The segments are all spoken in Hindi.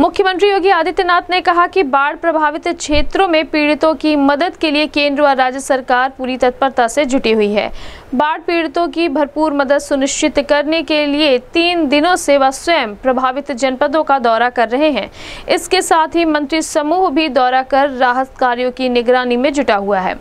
मुख्यमंत्री योगी आदित्यनाथ ने कहा कि बाढ़ प्रभावित क्षेत्रों में पीड़ितों की मदद के लिए केंद्र व राज्य सरकार पूरी तत्परता से जुटी हुई है। बाढ़ पीड़ितों की भरपूर मदद सुनिश्चित करने के लिए तीन दिनों से वह स्वयं प्रभावित जनपदों का दौरा कर रहे हैं। इसके साथ ही मंत्री समूह भी दौरा कर राहत कार्यों की निगरानी में जुटा हुआ है।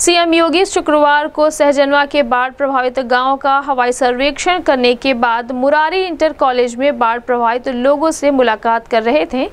सीएम योगी शुक्रवार को सहजनवा के बाढ़ प्रभावित गाँव का हवाई सर्वेक्षण करने के बाद मुरारी इंटर कॉलेज में बाढ़ प्रभावित लोगों से मुलाकात कर रहे थे।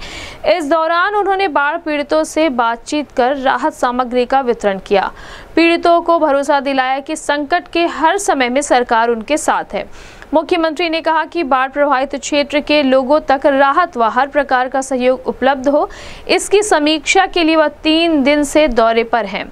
इस दौरान उन्होंने बाढ़ पीड़ितों से बातचीत कर राहत सामग्री का वितरण किया। पीड़ितों को भरोसा दिलाया कि संकट के हर समय में सरकार उनके साथ है। मुख्यमंत्री ने कहा कि बाढ़ प्रभावित क्षेत्र के लोगों तक राहत व हर प्रकार का सहयोग उपलब्ध हो। इसकी समीक्षा के लिए वह तीन दिन से दौरे पर हैं।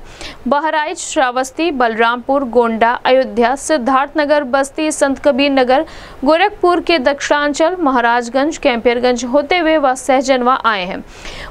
बहराइच, श्रावस्ती, बलरामपुर, गोंडा, अयोध्या, सिद्धार्थनगर, बस्ती, संत कबीर नगर, गोरखपुर के दक्षिणांचल, महाराजगंज कैंपियरगंज होते हुए वह सहजनवा आए हैं।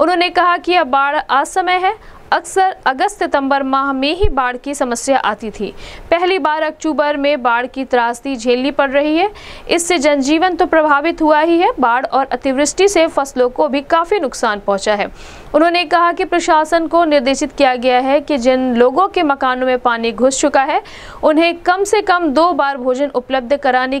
उन्होंने कहा कि अब बाढ़ असमय है अक्सर अगस्त सितंबर माह में ही बाढ़ की समस्या आती थी। पहली बार अक्टूबर में बाढ़ की त्रासदी झेलनी पड़ रही है। इससे जनजीवन तो प्रभावित हुआ ही है। बाढ़ और अतिवृष्टि से फ़सलों को भी काफ़ी नुकसान पहुँचा है। उन्होंने कहा कि प्रशासन को निर्देशित किया गया है कि जिन लोगों के मकानों में पानी घुस चुका है, उन्हें कम से कम दो बार भोजन उपलब्ध कराने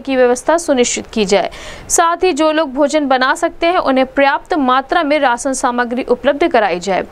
की व्यवस्था सुनिश्चित की जाए। साथ ही जो लोग भोजन बना सकते हैं, उन्हें पर्याप्त मात्रा में राशन सामग्री उपलब्ध कराई जाए।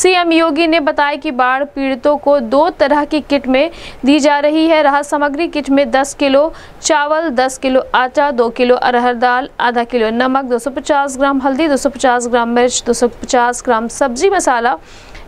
सीएम योगी ने बताया कि बाढ़ पीड़ितों को दो तरह की किट में दी जा रही है। राहत सामग्री किट में 10 किलो चावल 10 किलो आटा 2 किलो अरहर दाल, आधा किलो नमक 250 ग्राम हल्दी 250 ग्राम मिर्च 250 ग्राम सब्ज़ी मसाला,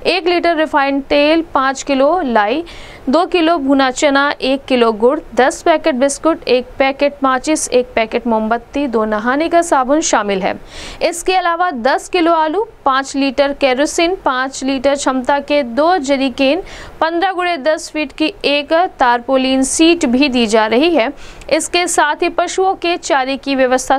एक लीटर रिफाइंड तेल, पाँच किलो लाई दो किलो भुना चना, एक किलो गुड़, दस पैकेट बिस्कुट, एक पैकेट माचिस, एक पैकेट मोमबत्ती, दो नहाने का साबुन शामिल है। इसके अलावा दस किलो आलू, पाँच लीटर कैरोसिन, पाँच लीटर क्षमता के दो जरीकेन, पंद्रह गुड़े दस फीट की एक तारपोलिन सीट भी दी जा रही है। इसके साथ ही पशुओं के चारे की व्यवस्था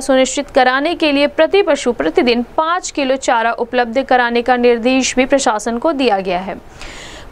सुनिश्चित कराने के लिए प्रति पशु प्रतिदिन पाँच किलो चारा उपलब्ध कराने का निर्देश भी प्रशासन को दिया गया है।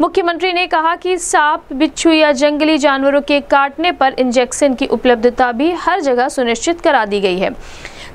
मुख्यमंत्री ने कहा कि सांप, बिच्छू या जंगली जानवरों के काटने पर इंजेक्शन की उपलब्धता भी हर जगह सुनिश्चित करा दी गई है।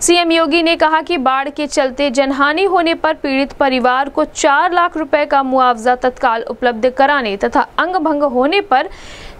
सीएम योगी ने कहा कि बाढ़ के चलते जनहानि होने पर पीड़ित परिवार को चार लाख रुपए का मुआवजा तत्काल उपलब्ध कराने तथा अंग भंग होने पर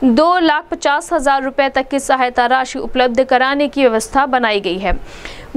दो लाख पचास हज़ार रुपए तक की सहायता राशि उपलब्ध कराने की व्यवस्था बनाई गई है।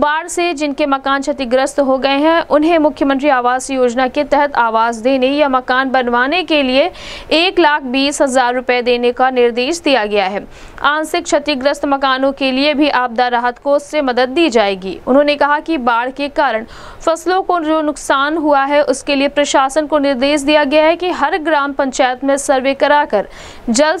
बाढ़ से जिनके मकान क्षतिग्रस्त हो गए हैं, उन्हें मुख्यमंत्री आवास योजना के तहत आवास देने या मकान बनवाने के लिए एक लाख बीस हज़ार रुपए देने का निर्देश दिया गया है। आंशिक क्षतिग्रस्त मकानों के लिए भी आपदा राहत कोष से मदद दी जाएगी। उन्होंने कहा कि बाढ़ के कारण फ़सलों को जो नुकसान हुआ है, उसके लिए प्रशासन को निर्देश दिया गया है कि हर ग्राम पंचायत में सर्वे कराकर जल्द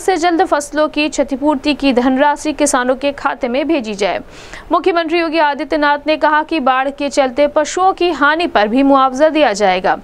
से जल्द फ़सलों की क्षतिपूर्ति की धनराशि किसानों के खाते में भेजी जाए। मुख्यमंत्री योगी आदित्यनाथ ने कहा कि बाढ़ के चलते पशुओं की हानि पर भी मुआवजा दिया जाएगा।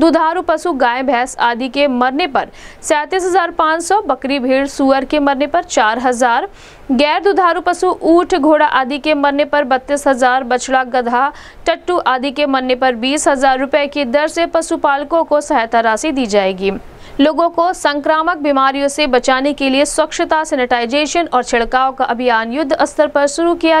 दुधारू पशु, गाय, भैंस आदि के मरने पर सैंतीस हज़ार पाँच सौ, बकरी, भेड़, सुअर के मरने पर चार हज़ार, गैर दुधारू पशु, ऊँट, घोड़ा आदि के मरने पर बत्तीस हज़ार, बछड़ा, गधा, टट्टू आदि के मरने पर बीस हज़ार रुपए की दर से पशुपालकों को सहायता राशि दी जाएगी। लोगों को संक्रामक बीमारियों से बचाने के लिए स्वच्छता, सैनिटाइजेशन और छिड़काव का अभियान युद्ध स्तर पर शुरू किया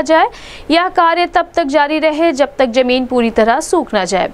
जाए। यह कार्य तब तक जारी रहे जब तक ज़मीन पूरी तरह सूख न जाए।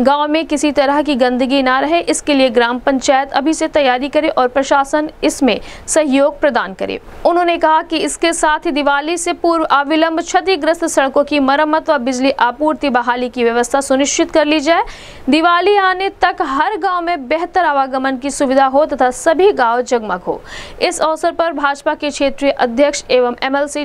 गाँव में किसी तरह की गंदगी ना रहे, इसके लिए ग्राम पंचायत अभी से तैयारी करे और प्रशासन इसमें सहयोग प्रदान करे। उन्होंने कहा कि इसके साथ ही दिवाली से पूर्व अविलंब क्षतिग्रस्त सड़कों की मरम्मत व बिजली आपूर्ति बहाली की व्यवस्था सुनिश्चित कर ली जाए। दिवाली आने तक हर गाँव में बेहतर आवागमन की सुविधा हो तथा सभी गाँव जगमग हो। इस अवसर पर भाजपा के क्षेत्रीय अध्यक्ष एवं एमएलसी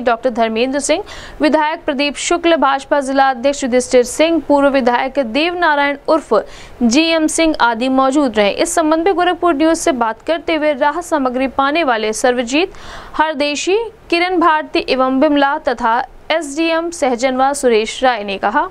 डॉक्टर धर्मेंद्र सिंह, विधायक प्रदीप शुक्ल, भाजपा जिला अध्यक्ष युधिष्ठिर सिंह, पूर्व विधायक देव नारायण उर्फ़ जीएम सिंह आदि मौजूद रहे। इस संबंध में गोरखपुर न्यूज़ से बात करते हुए राहत सामग्री पाने वाले सर्वजीत हरदेशी, किरण भारती एवं बिमला तथा एसडीएम सहजनवा सुरेश राय ने कहा।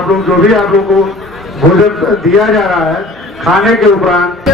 आप लोग जो भी आप लोग को भोजन दिया जा रहा है, खाने के उपरांत।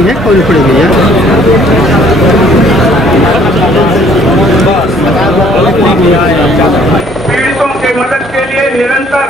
है कौन पीड़ितों के मदद के लिए निरंतर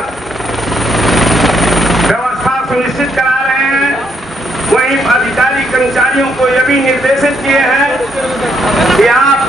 व्यवस्था सुनिश्चित करा रहे हैं। वहीं अधिकारी कर्मचारियों को यह भी निर्देशित किए हैं कि आप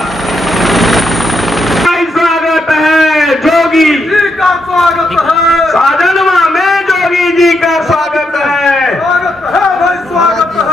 स्वागत है जोगी जी का स्वागत है। साधनवा में जोगी जी का स्वागत है। स्वागत है भाई स्वागत है।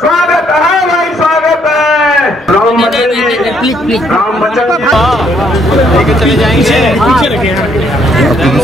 स्वागत है भाई स्वागत है। राम बचन जी। राम बचन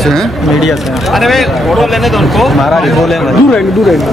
जी। मीडिया से। अरे भाई फ़ोटो लेने दो उनको। महाराज बोले दूर रहेंगे दूर रहेंगे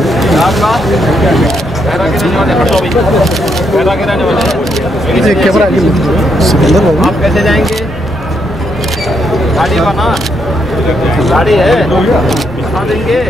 कैमरा आप कैसे जाएँगे? गाड़ी का ना गाड़ी है। देंगे।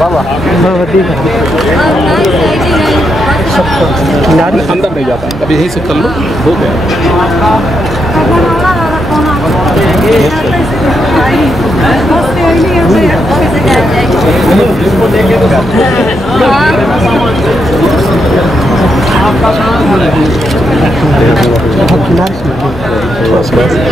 बाबा। अंदर नहीं जाता। अभी यहीं से कर लो। हो गया।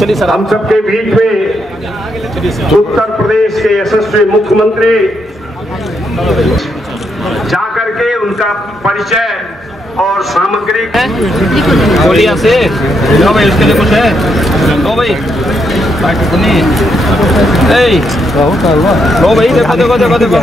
चलिए सर हम सबके बीच में उत्तर प्रदेश के यशस्वी मुख्यमंत्री जाकर के उनका परिचय और सामग्री। गोलियाँ से। लो भाई, उसके लिए कुछ है? लो भाई। लो भाई, देखो देखो देखो देखो।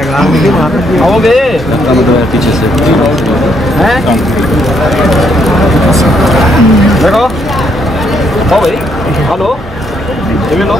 आओगे? पीछे से हैं? देखो। लो भाई। हेलो। लो।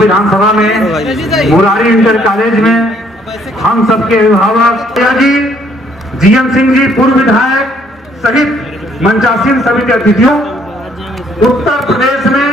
विधानसभा में, मुरारी इंटर कॉलेज में हम सबके अभिभावक जी, जीएम सिंह जी, पूर्व विधायक सहित मंचासीन सभी के अतिथियों, उत्तर प्रदेश में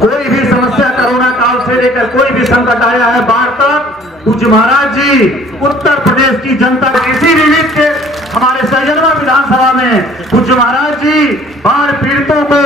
कोई भी समस्या कोरोना काल से लेकर कोई भी संकट आया है, बाढ़ तक, पूज्य महाराज जी, उत्तर प्रदेश की जनता इसी निमित्त के हमारे सहजनवा विधानसभा में पूज्य महाराज जी बाढ़ पीड़ितों को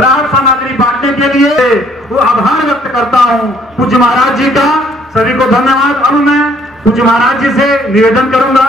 राहत सामग्री बांटने के लिए वो आभार व्यक्त करता हूँ। पूज्य महाराज जी का सभी को धन्यवाद। अब मैं पूज्य महाराज जी से निवेदन करूँगा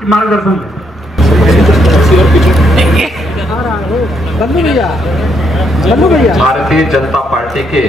कि मार्गदर्शन भैया भैया। भारतीय जनता पार्टी के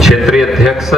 क्षेत्रीय अध्यक्ष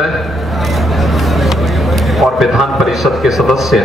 और विधान परिषद के सदस्य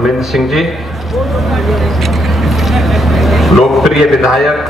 धर्मेंद्र सिंह जी। लोकप्रिय विधायक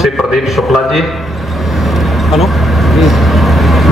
श्री प्रदीप शुक्ला जी। हेलो।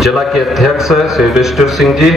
जिला के अध्यक्ष श्री विष्णु सिंह जी।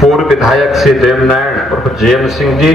पूर्व विधायक श्री देवनारायण उर्फ़ जेएम सिंह जी।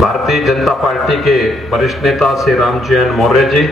भारतीय जनता पार्टी के वरिष्ठ नेता श्री रामचयन मौर्य जी।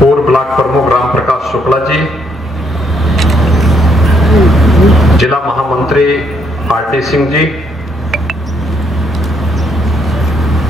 पूर्व ब्लॉक प्रमुख राम प्रकाश शुक्ला जी। जिला महामंत्री आरटी सिंह जी,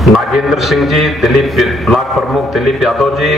नागेंद्र सिंह जी, दिलीप ब्लॉक प्रमुख दिलीप यादव जी,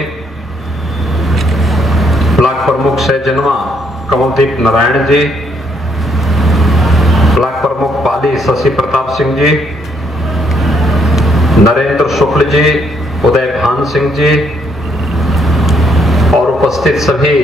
ब्लॉक प्रमुख सहजनवा कमलदीप नारायण जी, ब्लॉक प्रमुख पाली शशि प्रताप सिंह जी, नरेंद्र शुक्ल जी, उदय भान सिंह जी और उपस्थित सभी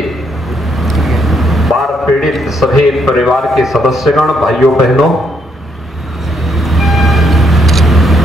पीड़ित सभी परिवार के सदस्यगण, भाइयों, बहनों,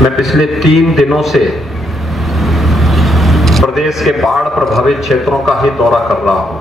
मैं पिछले तीन दिनों से प्रदेश के बाढ़ प्रभावित क्षेत्रों का ही दौरा कर रहा हूँ।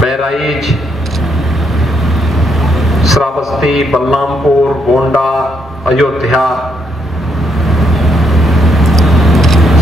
बहराइच, श्रावस्ती, बलरामपुर, गोंडा, अयोध्या,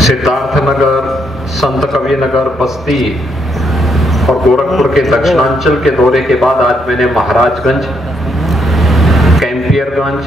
सिद्धार्थनगर संत कवि नगर बस्ती और गोरखपुर के दक्षिणांचल के दौरे के बाद आज मैंने महाराजगंज कैंपियरगंज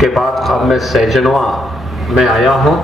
के बाद अब मैं सहजनवा में आया हूँ।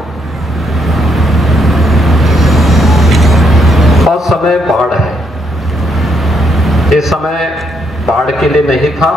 और समय बाढ़ है। इस समय बाढ़ के लिए नहीं था।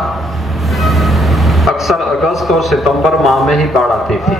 अक्सर अगस्त और सितंबर माह में ही बाढ़ आती थी।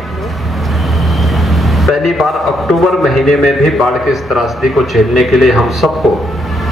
पहली बार अक्टूबर महीने में भी बाढ़ की इस त्रासदी को झेलने के लिए हम सबको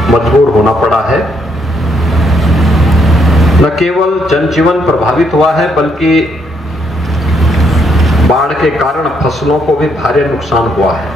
मजबूर होना पड़ा है। न केवल जनजीवन प्रभावित हुआ है, बल्कि बाढ़ के कारण फ़सलों को भी भारी नुकसान हुआ है।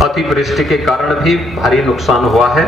अतिवृष्टि के कारण भी भारी नुकसान हुआ है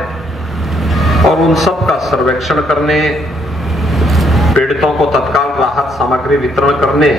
और उन सब का सर्वेक्षण करने, पीड़ितों को तत्काल राहत सामग्री वितरण करने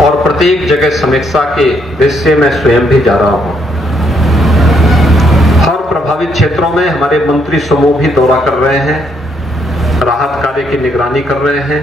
और प्रत्येक जगह समीक्षा के दृश्य में स्वयं भी जा रहा हूँ। हर प्रभावित क्षेत्रों में हमारे मंत्री समूह भी दौरा कर रहे हैं, राहत कार्य की निगरानी कर रहे हैं।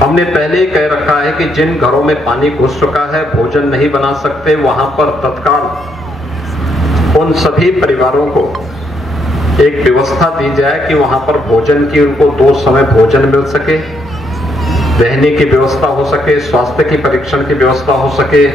हमने पहले कह रखा है कि जिन घरों में पानी घुस चुका है, भोजन नहीं बना सकते, वहाँ पर तत्काल उन सभी परिवारों को एक व्यवस्था दी जाए कि वहाँ पर भोजन की उनको दो समय भोजन मिल सके। रहने की व्यवस्था हो सके, स्वास्थ्य की परीक्षण की व्यवस्था हो सके,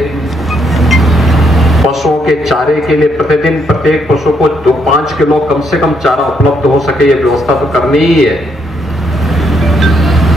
पशुओं के चारे के लिए प्रतिदिन प्रत्येक पशु को दो, पाँच किलो कम से कम चारा उपलब्ध हो सके, ये व्यवस्था तो करनी ही है।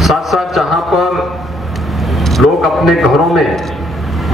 साथ साथ जहाँ पर लोग अपने घरों में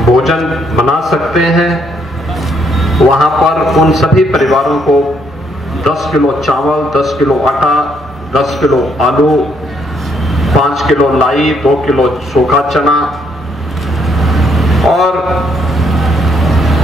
भोजन बना सकते हैं, वहाँ पर उन सभी परिवारों को 10 किलो चावल 10 किलो आटा 10 किलो आलू 5 किलो लाई, दो किलो सूखा चना और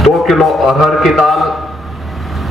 दो किलो अरहर की दाल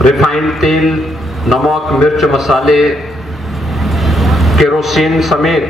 रिफाइंड तेल, नमक, मिर्च, मसाले, केरोसिन समेत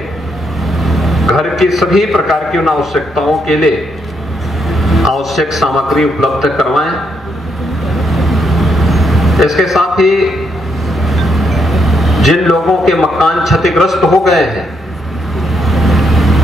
घर की सभी प्रकार की उन आवश्यकताओं के लिए आवश्यक सामग्री उपलब्ध करवाएँ। इसके साथ ही जिन लोगों के मकान क्षतिग्रस्त हो गए हैं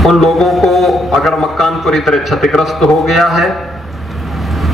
उन लोगों को अगर मकान पूरी तरह क्षतिग्रस्त हो गया है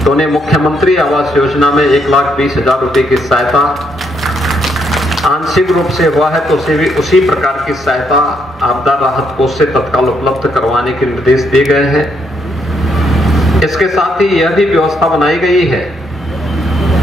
तो उन्हें मुख्यमंत्री आवास योजना में एक लाख बीस हज़ार रुपए की सहायता, आंशिक रूप से हुआ है तो उसे भी उसी प्रकार की सहायता आपदा राहत कोष से तत्काल उपलब्ध करवाने के निर्देश दिए गए हैं। इसके साथ ही यह भी व्यवस्था बनाई गई है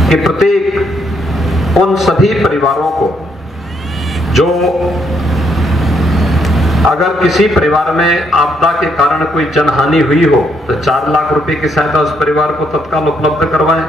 कि प्रत्येक उन सभी परिवारों को जो अगर किसी परिवार में आपदा के कारण कोई जनहानि हुई हो तो चार लाख रुपए की सहायता उस परिवार को तत्काल उपलब्ध करवाएँ।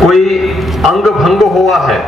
कोई अंग भंग हुआ है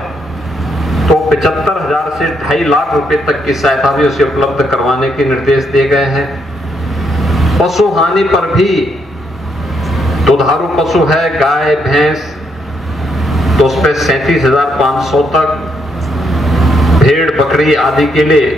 तो पिछहत्तर हज़ार से ढाई लाख रुपए तक की सहायता भी उसे उपलब्ध करवाने के निर्देश दिए गए हैं। पशु हानि पर भी दुधारू पशु है, गाय, भैंस तो उस पर सैतीस हज़ार पाँच सौ तक भेड़ बकरी आदि के लिए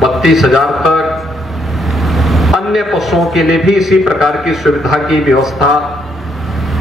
बत्तीस हज़ार तक, अन्य पशुओं के लिए भी इसी प्रकार की सुविधा की व्यवस्था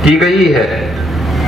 की गई है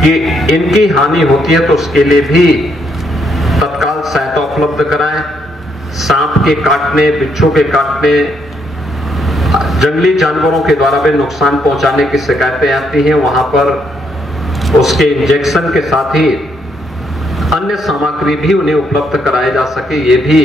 कि इनकी हानि होती है तो उसके लिए भी तत्काल सहायता उपलब्ध कराएँ। सांप के काटने, बिच्छू के काटने, जंगली जानवरों के द्वारा भी नुकसान पहुँचाने की शिकायतें आती हैं। वहाँ पर उसके इंजेक्शन के साथ ही अन्य सामग्री भी उन्हें उपलब्ध कराए जा सके, ये भी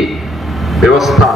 व्यवस्था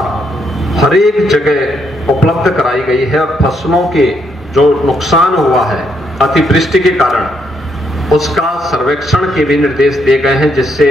हर एक जगह उपलब्ध कराई गई है। और फ़सलों के जो नुकसान हुआ है, अतिवृष्टि के कारण, उसका सर्वेक्षण के भी निर्देश दिए गए हैं, जिससे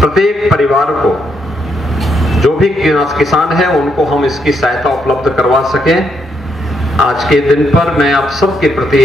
प्रत्येक परिवार को, जो भी किसान है, उनको हम इसकी सहायता उपलब्ध करवा सकें। आज के दिन पर मैं आप सबके प्रति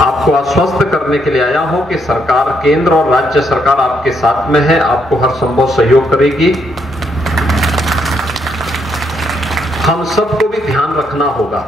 आपको आश्वस्त करने के लिए आया हूँ कि सरकार केंद्र और राज्य सरकार आपके साथ में है। आपको हर संभव सहयोग करेगी। हम सबको भी ध्यान रखना होगा।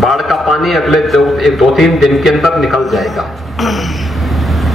बाढ़ का पानी अगले दो, दो तीन दिन के अंदर निकल जाएगा।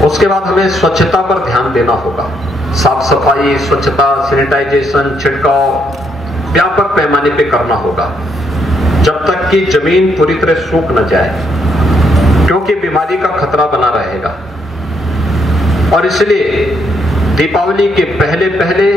उसके बाद हमें स्वच्छता पर ध्यान देना होगा। साफ़ सफ़ाई स्वच्छता सैनिटाइजेशन छिड़काव व्यापक पैमाने पे करना होगा। जब तक कि ज़मीन पूरी तरह सूख न जाए। क्योंकि बीमारी का खतरा बना रहेगा। और इसलिए दीपावली के पहले पहले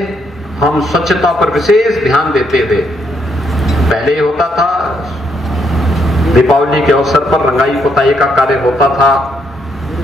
हम स्वच्छता पर विशेष ध्यान देते थे। पहले होता था, दीपावली के अवसर पर रंगाई पोताई का कार्य होता था।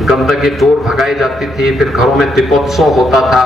गंदगी दूर भगाई जाती थी, फिर घरों में दीपोत्सव होता था।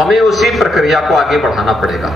हमें उसी प्रक्रिया को आगे बढ़ाना पड़ेगा।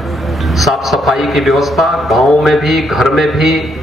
साफ़ सफ़ाई की व्यवस्था, गाँवों में भी, घर में भी,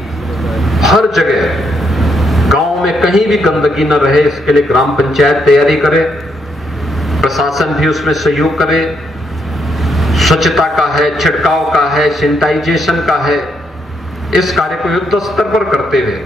हर जगह गाँव में कहीं भी गंदगी न रहे, इसके लिए ग्राम पंचायत तैयारी करे, प्रशासन भी उसमें सहयोग करे। स्वच्छता का है, छिड़काव का है सैनिटाइजेशन का है, इस कार्य को युद्ध स्तर पर करते हुए,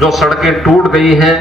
जो सड़कें टूट गई हैं,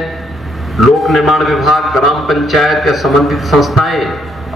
लोक निर्माण विभाग, ग्राम पंचायत या संबंधित संस्थाएँ,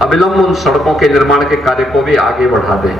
अविलंब उन सड़कों के निर्माण के कार्य को भी आगे बढ़ा दें,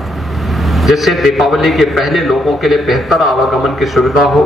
जिससे दीपावली के पहले लोगों के लिए बेहतर आवागमन की सुविधा हो।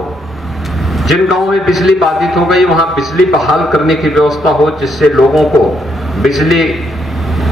जिन गाँवों में बिजली बाधित हो गई, वहाँ बिजली बहाल करने की व्यवस्था हो, जिससे लोगों को बिजली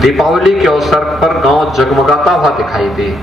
दीपावली के अवसर पर गाँव जगमगाता हुआ दिखाई दे।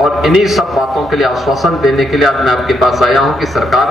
और इन्हीं सब बातों के लिए आश्वासन देने के लिए आज मैं आपके पास आया हूँ कि सरकार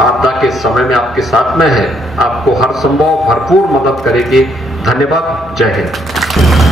आपदा के समय में आपके साथ में है। आपको हर संभव भरपूर मदद करेगी। धन्यवाद। जय हिंद।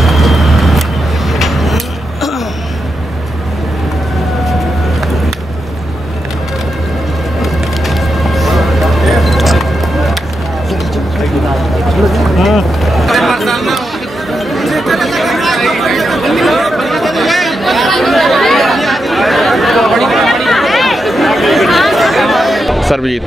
सर्वजीत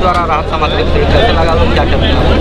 द्वारा राहत सामग्री वितरित कैसे लगा तो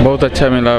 बहुत अच्छा मिला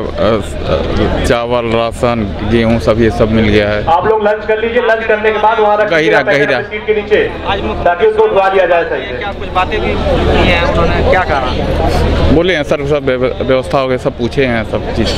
चावल राशन गेहूँ सब ये सब मिल गया है। आप लोग लंच कर लीजिए लंच करने के बाद वहाँ गहिरा, गहिरा। के नीचे ताकि उसको धुआ दिया जाए सही कुछ बातें भी की हैं उन्होंने? क्या कहा? बोले हैं सर सब व्यवस्था हो गई सब पूछे हैं सब चीज़।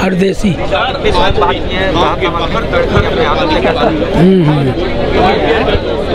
हर देसी। स्वयं बात की है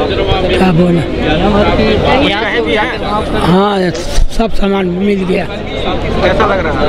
क्या बोला? है हाँ सब सामान मिल गया। कैसा लग रहा है?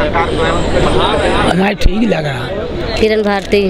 सरकार नहीं ठीक लग रहा। किरण भारती।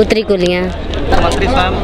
उत्तरी कुलियाँ। मंत्री स्वयं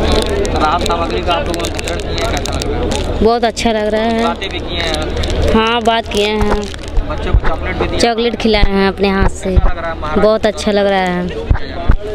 राहत सामग्री का आप लोगों ने वितरण किया है कैसा लग रहा है? बहुत अच्छा लग रहा है। बातें भी की हैं? हाँ बात किए हैं। चॉकलेट भी दी चॉकलेट खिलाए हैं अपने हाथ से। है बहुत अच्छा लग रहा है।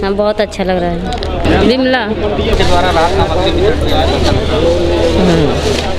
हाँ बहुत अच्छा लग रहा है। विमला। के द्वारा राहत सामग्री वितरण किया है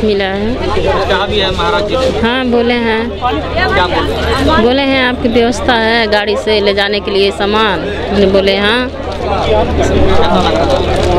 मिला है। है, बोले हैं। बोल हैं, आपकी व्यवस्था है गाड़ी से ले जाने के लिए सामान। बोले हाँ।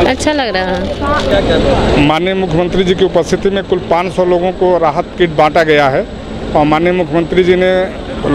अच्छा लग रहा है। माननीय मुख्यमंत्री जी की उपस्थिति में कुल 500 लोगों को राहत किट बांटा गया है। और माननीय मुख्यमंत्री जी ने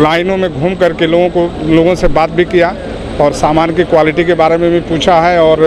लाइनों में घूम करके लोगों को, लोगों से बात भी किया। और सामान की क्वालिटी के बारे में भी पूछा है और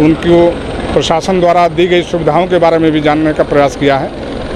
उनको प्रशासन द्वारा दी गई सुविधाओं के बारे में भी जानने का प्रयास किया है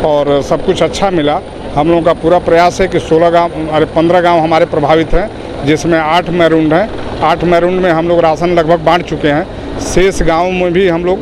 और सब कुछ अच्छा मिला। हम लोगों का पूरा प्रयास है कि 16 गाँव, अरे 15 गाँव हमारे प्रभावित हैं, जिसमें आठ मैरूंड हैं। आठ मैरूंड में हम लोग राशन लगभग बांट चुके हैं। शेष गाँव में भी हम लोग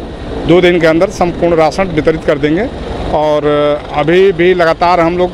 दो दिन के अंदर संपूर्ण राशन वितरित कर देंगे। और अभी भी लगातार हम लोग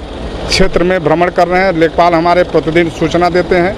क्षेत्र में भ्रमण कर रहे हैं। लेखपाल हमारे प्रतिदिन सूचना देते हैं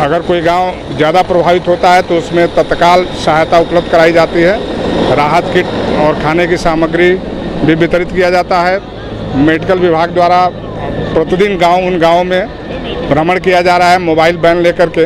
अगर कोई गाँव ज़्यादा प्रभावित होता है तो उसमें तत्काल सहायता उपलब्ध कराई जाती है। राहत किट और खाने की सामग्री भी वितरित किया जाता है। मेडिकल विभाग द्वारा प्रतिदिन गाँव, उन गाँवों में भ्रमण किया जा रहा है, मोबाइल वैन लेकर के।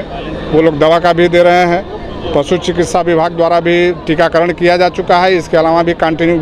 वो लोग दवा का भी दे रहे हैं। पशु चिकित्सा विभाग द्वारा भी टीकाकरण किया जा चुका है। इसके अलावा भी कंटिन्यू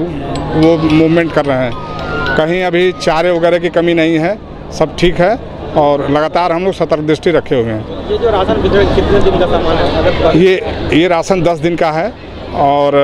वो मूवमेंट कर रहे हैं। कहीं अभी चारे वगैरह की कमी नहीं है। सब ठीक है। और लगातार हम लोग सतर्क दृष्टि रखे हुए हैं। ये जो राशन वितरण कितने दिन का सामान है? ये ये राशन दस दिन का है और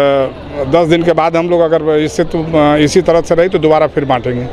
दस दिन के बाद हम लोग अगर इससे तो इसी तरह से रही तो दोबारा फिर बांटेंगे।